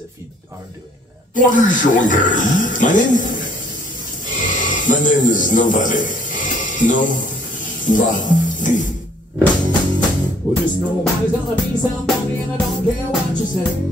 if you are doing that. What is your name? My name? My name is Nobody. No, Nobody. Well, just nobody's gonna be somebody, and I don't care what you say.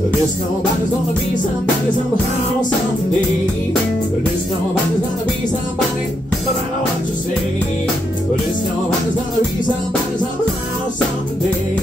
Well, just nobody's gonna be somebody somehow, someday. Well, just nobody's gonna be somebody, no matter what you say. Well, just nobody's gonna be somebody somehow, someday.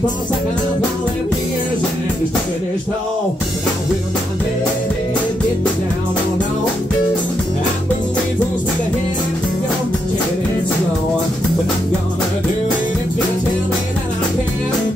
On sucking up all them years, and just taking this toll. But I will not let it get me down, oh no. I'm moving full speed ahead, yo, taking it slow. But I'm gonna do it if you tell me that I can.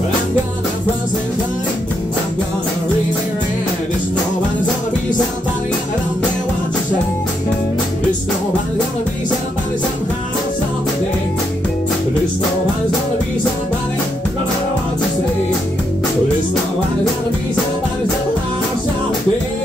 But I'm gonna fuss and fight. I'm gonna really rant. This nobody's gonna be somebody, and I don't care what you say. This nobody's gonna be somebody somehow, someday. This nobody's gonna be somebody, no matter what you say. This nobody's gonna be somebody somehow, someday.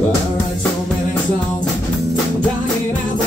I so many songs, dying out.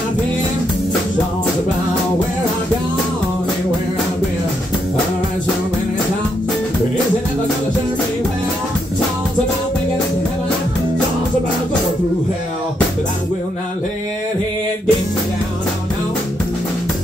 Songs about where I've gone and where I've been. I so many songs, is it ever gonna serve me well? Songs about making it heaven, songs about through hell. But I will not let it get me down, oh no.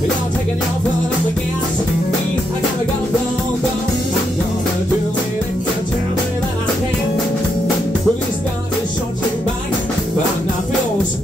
You're taking your foot off the gas. Me, I gotta go, go, go. I'm gonna do it if you tell me that I can. Well, this guy is short you back, but I'm not Phil's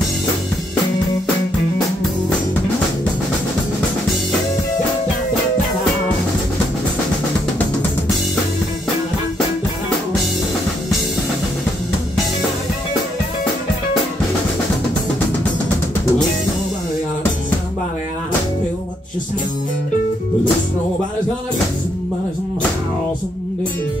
what you say. There's nobody's gonna be somebody somehow, someday.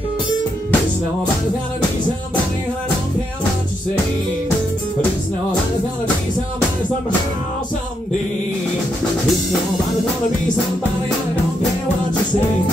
There's nobody's gonna be somebody, I don't care what you say. There's nobody's gonna be somebody somehow, someday. There's nobody's gonna be somebody, I don't care what you say.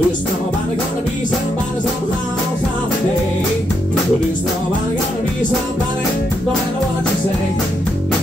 There's nobody gonna be somebody somehow, someday. But there's nobody gonna be somebody, no matter what you say.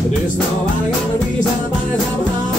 There's nobody gonna be somebody somehow.